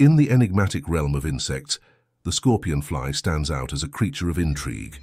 In the enigmatic realm of insects, the scorpion fly stands out as a creature of intrigue.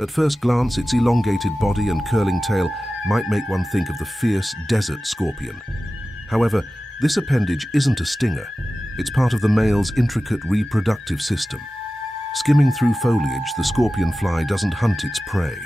At first glance, its elongated body and curling tail might make one think of the fierce desert scorpion. However, this appendage isn't a stinger. It's part of the male's intricate reproductive system. Skimming through foliage, the scorpion fly doesn't hunt its prey.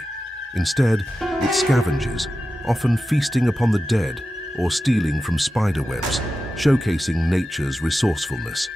Instead, it scavenges, often feasting upon the dead or stealing from spider webs, showcasing nature's resourcefulness.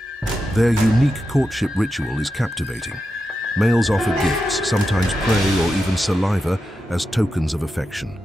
Their unique courtship ritual is captivating. Males offer gifts, sometimes prey or even saliva, as tokens of affection.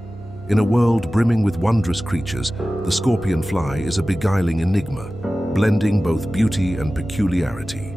In a world brimming with wondrous creatures, the scorpion fly is a beguiling enigma, blending both beauty and peculiarity.